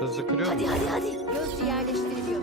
Hızlı kırıyor mu? Hadi hadi. Hadi. Gözcü yerleştiriliyor.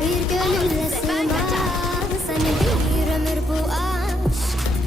Bir gönülle sığmaz Hani bir ömür bu aşk.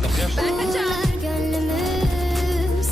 Kapıyı aç. Uğurlar gönlümü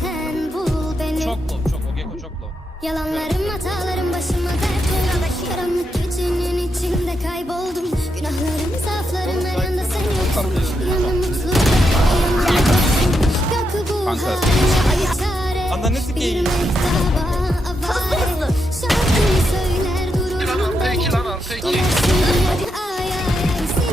Sen bul beni. Çok low çok o Gecko çok low. Yalanlarım hatalarım başıma dert oldu Karanlık gecenin içinde kayboldum. Günahlarım zaaflarım her yanda sen yoksun Bir yanım mutlu bir yanım yoksun Yok bu Kanka. haline bir çare. Ananı Bir mektaba